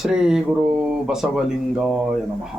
ಶ್ರೀ ಗುರು ಬಸವಲಿಂಗಾಯ ನಮಃ.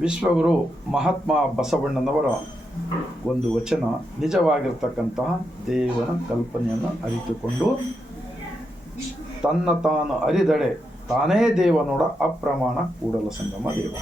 ವಿಶ್ವಗುರು ಮಹಾತ್ಮ ಬಸವಣ್ಣನವರ ಒಂದು ವಚನ ನಿಜವಾಗಿರ್ತಕ್ಕಂತಹ ದೇವರ ಕಲ್ಪನೆಯನ್ನು ಅರಿತುಕೊಂಡು, ತನ್ನ ತಾನು ಅರಿದಡೆ ತಾನೇ ದೇವನೋಡ ಅಪ್ರಮಾಣ ಕೂಡಲ ಸಂಗಮ ದೇವ.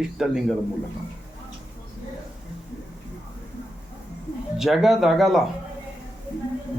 ಇಷ್ಟಲಿಂಗದ ಮೂಲಕ. ಜಗದಗಲ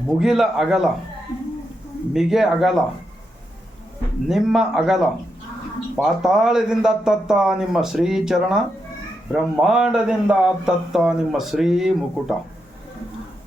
ಮುಗಿಲ ಅಗಲ, ಮಿಗೆ ಅಗಲ, ನಿಮ್ಮ ಅಗಲ, ಪಾತಾಳದಿಂದ ತತ್ತ ನಿಮ್ಮ ಶ್ರೀಚರಣ, ಬ್ರಹ್ಮಾಂಡದಿಂದ ಅತ್ತತ್ತ ನಿಮ್ಮ ಶ್ರೀ ಮುಕುಟ.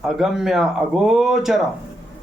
ಅಗಮ್ಯ ಅಗೋಚರ,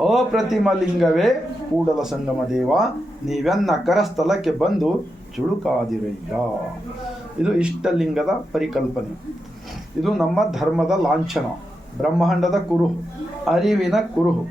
ಅಪ್ರತಿಮ ಲಿಂಗವೇ ಕೂಡಲ ಸಂಗಮ ದೇವ, ನೀವೆನ್ನ ಕರಸ್ಥಲಕ್ಕೆ ಬಂದು ಚುಳುಕಾದಿರಯ್ಯ. ಇದು ಇಷ್ಟಲಿಂಗದ ಪರಿಕಲ್ಪನೆ. ಇದು ನಮ್ಮ ಧರ್ಮದ ಲಾಂಛನ. ಬ್ರಹ್ಮಾಂಡದ ಕುರುಹು, ಅರಿವಿನ ಕುರುಹು.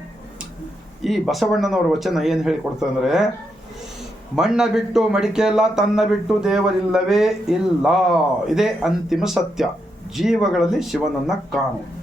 ಈ ಬಸವಣ್ಣನವರ ವಚನ ಏನು ಹೇಳಿಕೊಡ್ತಂದ್ರೆ, ಮಣ್ಣ ಬಿಟ್ಟು ಮಡಿಕೆ ಇಲ್ಲ ತನ್ನ ಬಿಟ್ಟು ದೇವರಿಲ್ಲವೇ ಇಲ್ಲ. ಇದೇ ಅಂತಿಮ ಸತ್ಯ. ಜೀವಗಳಲ್ಲಿ ಶಿವನನ್ನ ಕಾಣು.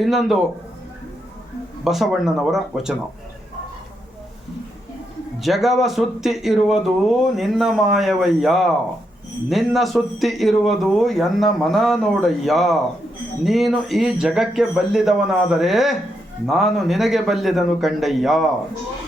ಇನ್ನೊಂದು ಬಸವಣ್ಣನವರ ವಚನ. ಜಗವ ಸುತ್ತಿ ಇರುವುದು ನಿನ್ನ ಮಾಯವಯ್ಯ. ನಿನ್ನ ಸುತ್ತಿ ಇರುವುದು ಎನ್ನ ಮನ ನೋಡಯ್ಯ? ನೀನು ಈ ಜಗಕ್ಕೆ ಬಲ್ಲಿದವನಾದರೆ ನಾನು ನಿನಗೆ ಬಲ್ಲಿದನು ಕಂಡಯ್ಯ?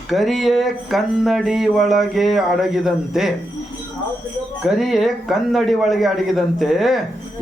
ಕರಿಯೇ ಕನ್ನಡಿ ಒಳಗೆ ಅಡಗಿದಂತೆ, ಕರಿಯೇ ಕನ್ನಡಿ ಒಳಗೆ ಅಡಗಿದಂತೆ,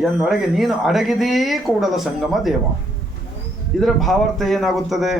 ಎನ್ನೊಳಗೆ ನೀನು ಅಡಗಿದೀ ಕೂಡಲ ಸಂಗಮ ದೇವ. ಇದರ ಭಾವಾರ್ಥ ಏನಾಗುತ್ತದೆ?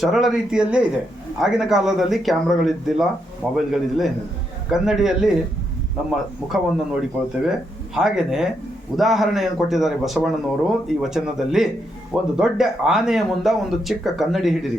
ಸರಳ ರೀತಿಯಲ್ಲೇ ಇದೆ. ಆಗಿನ ಕಾಲದಲ್ಲಿ ಕ್ಯಾಮ್ರಾಗಳಿದ್ದಿಲ್ಲ, ಮೊಬೈಲ್ಗಳಿದ್ದಿಲ್ಲ, ಏನಿಲ್ಲ. ಕನ್ನಡಿಯಲ್ಲಿ ನಮ್ಮ ಮುಖವನ್ನು ನೋಡಿಕೊಳ್ತೇವೆ ಹಾಗೆಯೇ ಉದಾಹರಣೆ ಏನು ಕೊಟ್ಟಿದ್ದಾರೆ ಬಸವಣ್ಣನವರು ಈ ವಚನದಲ್ಲಿ. ಒಂದು ದೊಡ್ಡ ಆನೆಯ ಮುಂದೆ ಒಂದು ಚಿಕ್ಕ ಕನ್ನಡಿ ಹಿಡಿರಿ.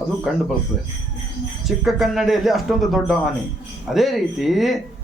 ಅದು ಕಂಡು ಬರ್ತದೆ ಚಿಕ್ಕ ಕನ್ನಡಿಯಲ್ಲಿ ಅಷ್ಟೊಂದು ದೊಡ್ಡ ಆನೆ. ಅದೇ ರೀತಿ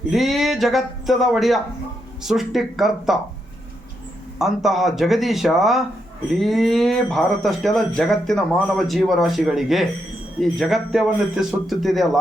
ಇಡೀ ಜಗತ್ತದ ಒಡೆಯ ಸೃಷ್ಟಿಕರ್ತ ಅಂತಹ ಜಗದೀಶ ಇಡೀ ಭಾರತ ಜಗತ್ತಿನ ಮಾನವ ಜೀವರಾಶಿಗಳಿಗೆ ಈ ಜಗತ್ತೇ ಒಂದು ತಿ- ಸುತ್ತುತ್ತಿದೆಯಲ್ಲ?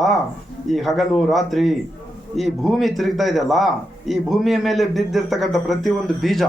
ಈ ಹಗಲು ರಾತ್ರಿ ಈ ಭೂಮಿ ತಿರುಗ್ತಾ ಇದೆಯಲ್ಲ, ಈ ಭೂಮಿಯ ಮೇಲೆ ಬಿದ್ದಿರ್ತಕ್ಕಂಥ ಪ್ರತಿಯೊಂದು ಬೀಜ,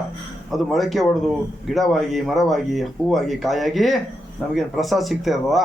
ಅದು ಮೊಳಕೆ ಹೊಡೆದು ಗಿಡವಾಗಿ, ಮರವಾಗಿ, ಹೂವಾಗಿ ಕಾಯಾಗಿ ನಮಗೆ ಪ್ರಸಾದ ಸಿಗ್ತದಲ್ಲ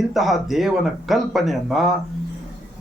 ಇಂತಹ ದೇವನ ಕಲ್ಪನೆಯನ್ನು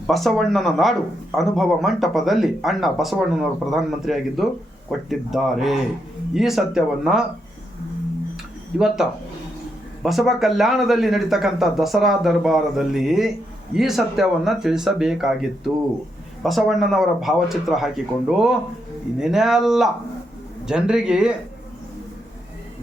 ಬಸವಣ್ಣನ ನಾಡು ಅನುಭವ ಮಂಟಪದಲ್ಲಿ ಅಣ್ಣ ಬಸವಣ್ಣನವರು ಪ್ರಧಾನಮಂತ್ರಿಯಾಗಿದ್ದು ಕೊಟ್ಟಿದ್ದಾರೆ. ಈ ಸತ್ಯವನ್ನ ಇವತ್ತ ಬಸವ ಕಲ್ಯಾಣದಲ್ಲಿ ನಡೀತಕ್ಕಂಥ ದಸರಾ ದರ್ಬಾರದಲ್ಲಿ ಈ ಸತ್ಯವನ್ನ ತಿಳಿಸಬೇಕಾಗಿತ್ತು. ಬಸವಣ್ಣನವರ ಭಾವಚಿತ್ರ ಹಾಕಿಕೊಂಡು ಇನ್ನೇನೇ ಅಲ್ಲ. ಜನರಿಗೆ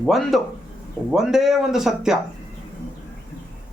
ಒಂದು, ಒಂದೇ ಒಂದು ಸತ್ಯ.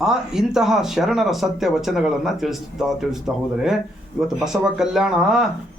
ಆ ಇಂತಹ ಶರಣರ ಸತ್ಯ ವಚನಗಳನ್ನು ತಿಳಿಸ್ತಾ ತಿಳಿಸ್ತಾ ಹೋದರೆ ಇವತ್ತು ಬಸವ ಕಲ್ಯಾಣ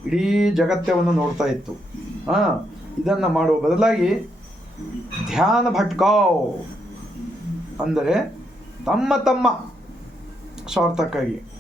ಇಡೀ ಜಗತ್ತವನ್ನು ನೋಡ್ತಾ ಇತ್ತು. ಆ, ಇದನ್ನು ಮಾಡುವ ಬದಲಾಗಿ ಧ್ಯಾನ ಭಟ್ಕಾವ್ ಅಂದರೆ ತಮ್ಮ ತಮ್ಮ ಸ್ವಾರ್ಥಕ್ಕಾಗಿ.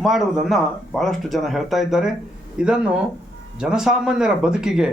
ಮಾಡುವುದನ್ನು ಬಹಳಷ್ಟು ಜನ ಹೇಳ್ತಾ ಇದ್ದಾರೆ. ಇದನ್ನು ಜನಸಾಮಾನ್ಯರ ಬದುಕಿಗೆ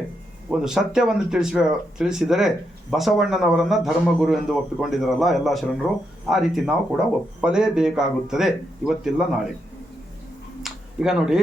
ಒಂದು ಸತ್ಯವನ್ನು ತಿಳಿಸ ತಿಳಿಸಿದರೆ ಬಸವಣ್ಣನವರನ್ನು ಧರ್ಮಗುರು ಎಂದು ಒಪ್ಪಿಕೊಂಡಿದ್ದಾರಲ್ಲ ಎಲ್ಲ ಶರಣರು, ಆ ರೀತಿ ನಾವು ಕೂಡ ಒಪ್ಪಲೇಬೇಕಾಗುತ್ತದೆ ಇವತ್ತಿಲ್ಲ ನಾಳೆ. ಈಗ ನೋಡಿ,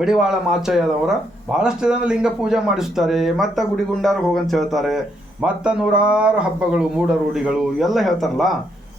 ಮಡಿವಾಳ ಮಾಚಯ್ಯದವರ ಬಹಳಷ್ಟು ಜನ ಲಿಂಗ ಪೂಜೆ ಮಾಡಿಸ್ತಾರೆ ಮತ್ತ ಗುಡಿಗುಂಡಾರು ಹೋಗಂತ ಹೇಳ್ತಾರೆ. ಮತ್ತ ನೂರಾರು ಹಬ್ಬಗಳು, ಮೂಢರೂಢಿಗಳು ಎಲ್ಲ ಹೇಳ್ತಾರಲ್ಲ.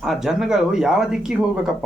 ಆ ಜನಗಳು ಯಾವ ದಿಕ್ಕಿಗೆ ಹೋಗ್ಬೇಕಪ್ಪ?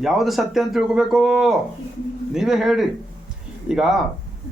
ಯಾವುದು ಸತ್ಯ ಅಂತ ತಿಳ್ಕೊಬೇಕು? ನೀವೇ ಹೇಳಿ. ಈಗ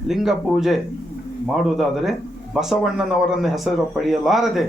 ಲಿಂಗ ಪೂಜೆ ಮಾಡುವುದಾದರೆ ಬಸವಣ್ಣನವರನ್ನು ಹೆಸರು ಪಡೆಯಲಾರದೆ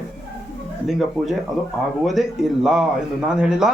ಲಿಂಗ ಪೂಜೆ ಅದು ಆಗುವುದೇ ಇಲ್ಲ ಎಂದು ನಾನು ಹೇಳಿಲ್ಲ.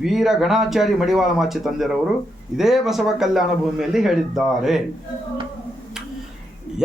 ವೀರ ಗಣಾಚಾರಿ ಮಡಿವಾಳ ಮಾಚಿ ತಂದೆರವರು ಇದೇ ಬಸವ ಕಲ್ಯಾಣ ಭೂಮಿಯಲ್ಲಿ ಹೇಳಿದ್ದಾರೆ.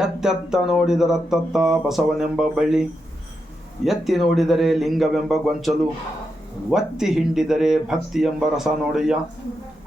ಎತ್ತೆತ್ತ ನೋಡಿದರತ್ತತ್ತ ಬಸವನೆಂಬ ಬಳ್ಳಿ, ಎತ್ತಿ ನೋಡಿದರೆ ಲಿಂಗವೆಂಬ ಗೊಂಚಲು ಒತ್ತಿ ಹಿಂಡಿದರೆ ಭಕ್ತಿ ಎಂಬ ರಸ ನೋಡಯ್ಯ.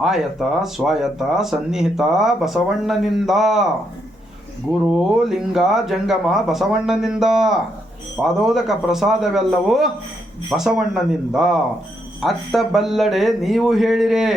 ಆಯತ, ಸ್ವಾಯತ, ಸನ್ನಿಹಿತ, ಬಸವಣ್ಣನಿಂದ. ಗುರು, ಲಿಂಗ, ಜಂಗಮ, ಬಸವಣ್ಣನಿಂದ. ಪಾದೋದಕ ಪ್ರಸಾದವೆಲ್ಲವೂ ಬಸವಣ್ಣನಿಂದ. ಅತ್ತ ಬಲ್ಲಡೆ ನೀವು ಹೇಳಿರೆ,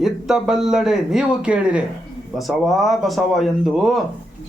ಇತ್ತ ಬಲ್ಲಡೆ ನೀವು ಕೇಳಿರೆ. ಬಸವ ಬಸವ ಎಂದು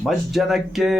ಮಜ್ಜನಕ್ಕೆ.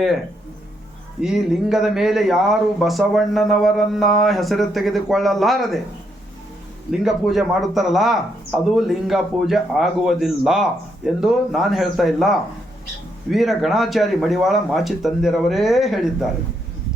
ಈ ಲಿಂಗದ ಮೇಲೆ ಯಾರು ಬಸವಣ್ಣನವರನ್ನ ಹೆಸರು ತೆಗೆದುಕೊಳ್ಳಲಾರದೆ ಲಿಂಗ ಪೂಜೆ ಮಾಡುತ್ತಾರಲ್ಲ, ಅದು ಲಿಂಗ ಪೂಜೆ ಆಗುವುದಿಲ್ಲ ಎಂದು ನಾನು ಹೇಳ್ತಾ ಇಲ್ಲ. ವೀರ ಗಣಾಚಾರಿ ಮಡಿವಾಳ ಮಾಚಿ ತಂದೆರವರೇ ಹೇಳಿದ್ದಾರೆ.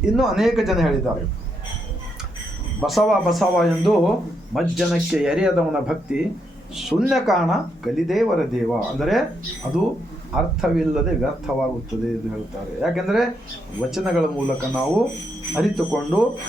ಇನ್ನು ಅನೇಕ ಜನ ಹೇಳಿದ್ದಾರೆ. ಬಸವ ಬಸವ ಎಂದು ಮಜ್ಜನಕ್ಕೆ ಎರೆಯದವನ ಭಕ್ತಿ ಶೂನ್ಯ ಕಾಣ ಕಲಿದೇವರ ದೇವ. ಅಂದರೆ ಅದು ಅರ್ಥವಿಲ್ಲದೆ ವ್ಯರ್ಥವಾಗುತ್ತದೆ ಎಂದು ಹೇಳುತ್ತಾರೆ. ಯಾಕೆಂದರೆ ವಚನಗಳ ಮೂಲಕ ನಾವು ಅರಿತುಕೊಂಡು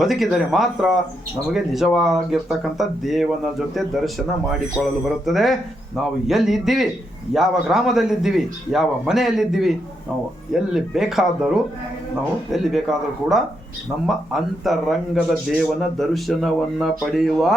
ಬದುಕಿದರೆ ಮಾತ್ರ ನಮಗೆ ನಿಜವಾಗಿರ್ತಕ್ಕಂಥ ದೇವನ ಜೊತೆ ದರ್ಶನ ಮಾಡಿಕೊಳ್ಳಲು ಬರುತ್ತದೆ. ನಾವು ಎಲ್ಲಿ ಇದ್ದೀವಿ ಯಾವ ಗ್ರಾಮದಲ್ಲಿದ್ದೀವಿ? ಯಾವ ಮನೆಯಲ್ಲಿದ್ದೀವಿ? ನಾವು ಎಲ್ಲಿ ಬೇಕಾದರೂ, ನಾವು ಎಲ್ಲಿ ಬೇಕಾದರೂ ಕೂಡ ನಮ್ಮ ಅಂತರಂಗದ ದೇವನ ದರ್ಶನವನ್ನು ಪಡೆಯುವ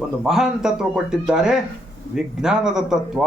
ಒಂದು ಮಹಾನ್ ತತ್ವ ಕೊಟ್ಟಿದ್ದಾರೆ. ವಿಜ್ಞಾನದ ತತ್ವ,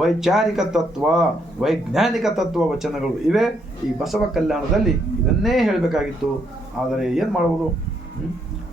ವೈಚಾರಿಕ ತತ್ವ, ವೈಜ್ಞಾನಿಕ ತತ್ವ ವಚನಗಳು ಇವೆ. ಈ ಬಸವ ಕಲ್ಯಾಣದಲ್ಲಿ ಇದನ್ನೇ ಹೇಳಬೇಕಾಗಿತ್ತು. ಆದರೆ ಏನು ಮಾಡುವುದು?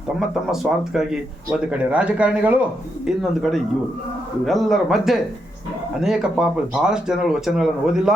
ತಮ್ಮ ತಮ್ಮ ಸ್ವಾರ್ಥಕ್ಕಾಗಿ ಒಂದು ಕಡೆ ರಾಜಕಾರಣಿಗಳು, ಇನ್ನೊಂದು ಕಡೆ ಇವರು. ಇವರೆಲ್ಲರ ಮಧ್ಯೆ ಅನೇಕ ಪಾಪ ಭಾಳಷ್ಟು ಜನಗಳು ವಚನಗಳನ್ನು ಓದಿಲ್ಲ.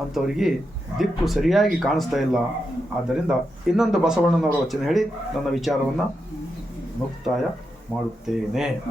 ಅಂಥವರಿಗೆ ದಿಕ್ಕು ಸರಿಯಾಗಿ ಕಾಣಿಸ್ತಾ ಇಲ್ಲ. ಆದ್ದರಿಂದ ಇನ್ನೊಂದು ಬಸವಣ್ಣನವರ ವಚನ ಹೇಳಿ, ನನ್ನ ವಿಚಾರವನ್ನು ಮುಕ್ತಾಯ ಮಾಡುತ್ತೇನೆ.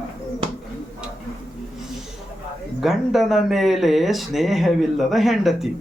ಗಂಡನ ಮೇಲೆ ಸ್ನೇಹವಿಲ್ಲದ ಹೆಂಡತಿ.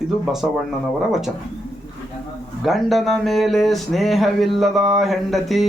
ಇದು ಬಸವಣ್ಣನವರ ವಚನ. ಗಂಡನ ಮೇಲೆ ಸ್ನೇಹವಿಲ್ಲದ ಹೆಂಡತಿ,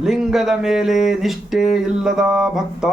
ಲಿಂಗದ ಮೇಲೆ ನಿಷ್ಠೆ ಇಲ್ಲದ ಭಕ್ತ.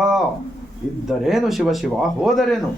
ಇದ್ದರೇನು ಶಿವ ಶಿವ, ಹೋದರೇನು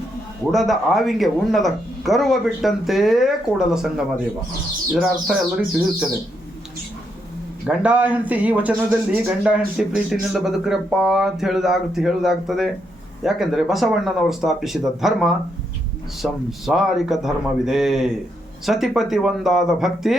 ಉಡದ ಆವಿಂಗೆ ಉಣ್ಣದ ಕರುವ ಬಿಟ್ಟಂತೆ ಕೂಡಲ ಸಂಗಮ ದೇವ. ಇದರ ಅರ್ಥ ಎಲ್ಲರಿಗೂ ತಿಳಿಯುತ್ತದೆ. ಗಂಡ ಹೆಂಡತಿ ಈ ವಚನದಲ್ಲಿ ಗಂಡ ಹೆಂಡತಿ ಪ್ರೀತಿನಿಂದ ಬದುಕಿರಪ್ಪ ಅಂತ ಹೇಳುದಾಗುತ್ತೆ ಹೇಳುವುದಾಗ್ತದೆ ಯಾಕೆಂದರೆ ಬಸವಣ್ಣನವರು ಸ್ಥಾಪಿಸಿದ ಧರ್ಮ ಸಂಸಾರಿಕ ಧರ್ಮವಿದೆ. ಸತಿಪತಿ ಒಂದಾದ ಭಕ್ತಿ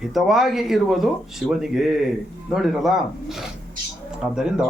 ಹಿತವಾಗಿ ಇರುವುದು ಶಿವನಿಗೆ. ನೋಡಿರಲ್ಲ? ಆದ್ದರಿಂದ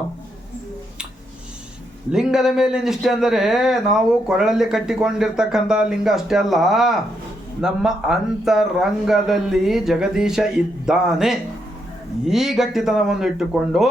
ಲಿಂಗದ ಮೇಲೆ ನಿಷ್ಠೆ ಅಂದರೆ ನಾವು ಕೊರಳಲ್ಲಿ ಕಟ್ಟಿಕೊಂಡಿರ್ತಕ್ಕಂಥ ಲಿಂಗ ಅಷ್ಟೇ ಅಲ್ಲ, ನಮ್ಮ ಅಂತರಂಗದಲ್ಲಿ ಜಗದೀಶ ಇದ್ದಾನೆ. ಈ ಗಟ್ಟಿತನವನ್ನು ಇಟ್ಟುಕೊಂಡು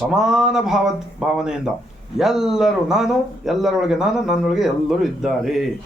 ಸಮಾನ ಭಾವ ಭಾವನೆಯಿಂದ ಎಲ್ಲರೂ ನಾನು, ಎಲ್ಲರೊಳಗೆ ನಾನು, ನನ್ನೊಳಗೆ ಎಲ್ಲರೂ ಇದ್ದಾರೆ.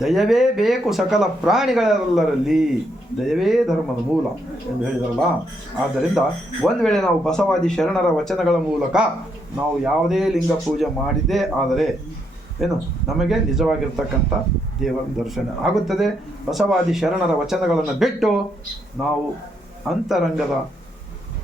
ದಯವೇ ಬೇಕು ಸಕಲ ಪ್ರಾಣಿಗಳೆಲ್ಲರಲ್ಲಿ. ದಯವೇ ಧರ್ಮದ ಮೂಲ ಎಂದು ಹೇಳಿದರಲ್ಲ. ಆದ್ದರಿಂದ ಒಂದು ವೇಳೆ ನಾವು ಬಸವಾದಿ ಶರಣರ ವಚನಗಳ ಮೂಲಕ ನಾವು ಯಾವುದೇ ಲಿಂಗ ಪೂಜೆ ಮಾಡಿದ್ದೇ ಆದರೆ, ಏನು, ನಮಗೆ ನಿಜವಾಗಿರ್ತಕ್ಕಂಥ ದೇವರ ದರ್ಶನ ಆಗುತ್ತದೆ. ಬಸವಾದಿ ಶರಣರ ವಚನಗಳನ್ನು ಬಿಟ್ಟು ನಾವು ಅಂತರಂಗದ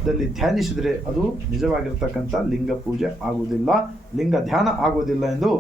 ದಲ್ಲಿ ಧ್ಯಾನಿಸಿದರೆ ಅದು ನಿಜವಾಗಿರ್ತಕ್ಕಂಥ ಲಿಂಗ ಪೂಜೆ ಆಗುವುದಿಲ್ಲ, ಲಿಂಗ ಧ್ಯಾನ ಆಗುವುದಿಲ್ಲ ಎಂದು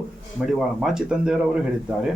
ಮಡಿವಾಳ ಮಾಚಿ ತಂದೆಯರವರು ಹೇಳಿದ್ದಾರೆ.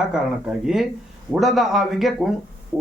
ಆ ಕಾರಣಕ್ಕಾಗಿ ಉಡದ ಆವಿಂಗೆ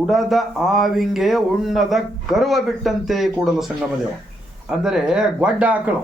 ಉಡದ ಆವಿಂಗೆ ಉಣ್ಣದ ಕರುವ ಬಿಟ್ಟಂತೆ ಕೂಡಲ ಸಂಗಮ ದೇವ. ಅಂದರೆ ಗೊಡ್ಡ ಆಕಳು,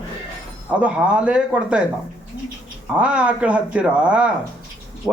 ಅದು ಹಾಲೇ ಕೊಡ್ತಾ ಇಲ್ಲ. ಆ ಆಕಳ ಹತ್ತಿರ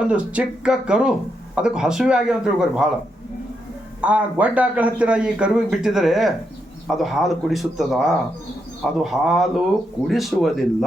ಒಂದು ಚಿಕ್ಕ ಕರು, ಅದಕ್ಕೆ ಹಸುವೆ ಆಗ್ಯಾವ ಅಂತ ತಿಳ್ಕೊರಿ ಭಾಳ. ಆ ಗೊಡ್ಡ ಆಕಳ ಹತ್ತಿರ ಈ ಕರುವಿಗೆ ಬಿಟ್ಟಿದರೆ ಅದು ಹಾಲು ಕುಡಿಸುತ್ತದ? ಅದು ಹಾಲು ಕುಡಿಸುವುದಿಲ್ಲ.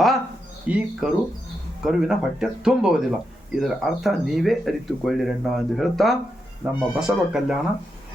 ಈ ಕರು, ಕರುವಿನ ಹೊಟ್ಟೆ ತುಂಬುವುದಿಲ್ಲ. ಇದರ ಅರ್ಥ ನೀವೇ ಅರಿತುಕೊಳ್ಳಿರಣ್ಣ ಎಂದು ಹೇಳ್ತಾ, ನಮ್ಮ ಬಸವ ಕಲ್ಯಾಣ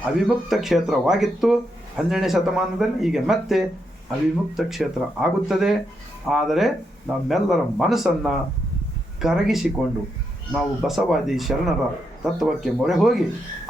ಅವಿಮುಕ್ತ ಕ್ಷೇತ್ರವಾಗಿತ್ತು. ಹನ್ನೆರಡನೇ ಶತಮಾನದಲ್ಲಿ ಈಗ ಮತ್ತೆ ಅವಿಮುಕ್ತ ಕ್ಷೇತ್ರ ಆಗುತ್ತದೆ. ಆದರೆ ನಮ್ಮೆಲ್ಲರ ಮನಸ್ಸನ್ನು ಕರಗಿಸಿಕೊಂಡು ನಾವು ಬಸವಾದಿ ಶರಣರ ತತ್ವಕ್ಕೆ ಮೊರೆ ಹೋಗಿ,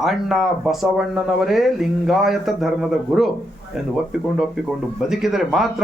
ಅಣ್ಣ ಬಸವಣ್ಣನವರೇ ಲಿಂಗಾಯತ ಧರ್ಮದ ಗುರು ಎಂದು ಒಪ್ಪಿಕೊಂಡು ಒಪ್ಪಿಕೊಂಡು ಬದುಕಿದರೆ ಮಾತ್ರ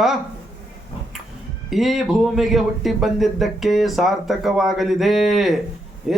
ಈ ಭೂಮಿಗೆ ಹುಟ್ಟಿ ಬಂದಿದ್ದಕ್ಕೆ ಸಾರ್ಥಕವಾಗಲಿದೆ.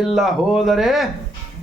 ಇಲ್ಲ ಹೋದರೆ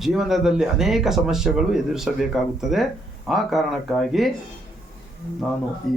ಜೀವನದಲ್ಲಿ ಅನೇಕ ಸಮಸ್ಯೆಗಳು ಎದುರಿಸಬೇಕಾಗುತ್ತದೆ. ಆ ಕಾರಣಕ್ಕಾಗಿ ನಾನು ಈ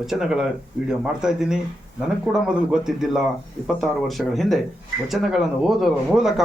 ವಚನಗಳ ವಿಡಿಯೋ ಮಾಡ್ತಾ ಇದ್ದೀನಿ. ನನಗೆ ಕೂಡ ಮೊದಲು ಗೊತ್ತಿದ್ದಿಲ್ಲ, ಇಪ್ಪತ್ತಾರು ವರ್ಷಗಳ ಹಿಂದೆ ವಚನಗಳನ್ನು ಓದುವ ಮೂಲಕ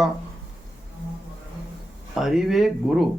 ಅರಿವೇ ಗುರು,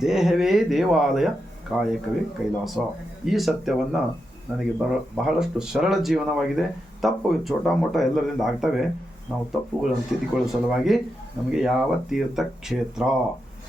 ದೇಹವೇ ದೇವಾಲಯ, ಕಾಯಕವೇ ಕೈಲಾಸ. ಈ ಸತ್ಯವನ್ನು ನನಗೆ ಬಹಳಷ್ಟು ಸರಳ ಜೀವನವಾಗಿದೆ. ತಪ್ಪು ಚೋಟ ಮೋಟ ಎಲ್ಲರಿಂದ ಆಗ್ತವೆ. ನಾವು ತಪ್ಪುಗಳನ್ನು ತಿದ್ದಿಕೊಳ್ಳುವ ಸಲುವಾಗಿ ನಮಗೆ ಯಾವ ತೀರ್ಥ ಕ್ಷೇತ್ರ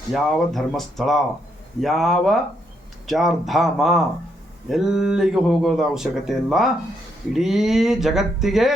ಯಾವ ಧರ್ಮಸ್ಥಳ, ಯಾವ ಚಾರ್ಧಾಮ ಎಲ್ಲಿಗೂ ಹೋಗೋದ ಅವಶ್ಯಕತೆ ಇಲ್ಲ. ಇಡೀ ಜಗತ್ತಿಗೆ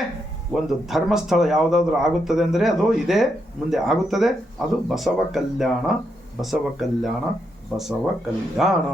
ಒಂದು ಧರ್ಮಸ್ಥಳ ಯಾವುದಾದ್ರೂ ಆಗುತ್ತದೆ ಅಂದರೆ ಅದು ಇದೇ ಮುಂದೆ ಆಗುತ್ತದೆ. ಅದು ಬಸವ ಕಲ್ಯಾಣ ಬಸವ ಕಲ್ಯಾಣ ಬಸವ ಕಲ್ಯಾಣ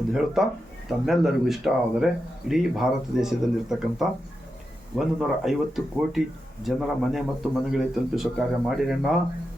ಎಂದು ಹೇಳುತ್ತಾ ತಮ್ಮೆಲ್ಲರಿಗೂ ಇಷ್ಟ ಆದರೆ ಇಡೀ ಭಾರತ ದೇಶದಲ್ಲಿರ್ತಕ್ಕಂಥ ಒಂದು ನೂರ ಐವತ್ತು ಕೋಟಿ ಜನರ ಮನೆ ಮತ್ತು ಮನೆಗಳಿಗೆ ತಲುಪಿಸುವ ಕಾರ್ಯ ಮಾಡಿರಣ್ಣ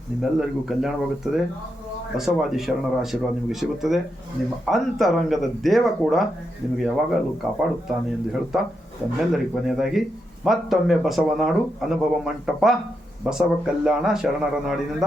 ನಿಮ್ಮೆಲ್ಲರಿಗೂ ಕಲ್ಯಾಣವಾಗುತ್ತದೆ. ಬಸವಾದಿ ಶರಣರ ಆಶೀರ್ವಾದ ನಿಮಗೆ ಸಿಗುತ್ತದೆ. ನಿಮ್ಮ ಅಂತರಂಗದ ದೇವ ಕೂಡ ನಿಮಗೆ ಯಾವಾಗಲೂ ಕಾಪಾಡುತ್ತಾನೆ ಎಂದು ಹೇಳುತ್ತಾ ತಮ್ಮೆಲ್ಲರಿಗೂ ಕೊನೆಯದಾಗಿ ಮತ್ತೊಮ್ಮೆ ಬಸವನಾಡು ಅನುಭವ ಮಂಟಪ, ಬಸವ ಕಲ್ಯಾಣ ಶರಣರ ನಾಡಿನಿಂದ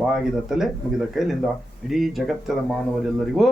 ಬಾಗಿದ ತಲೆ ಮುಗಿದ ಕೈಲಿಂದ ಇಡೀ ಜಗತ್ತಿನ ಮಾನವರೆಲ್ಲರಿಗೂ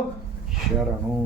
ಶರಣು.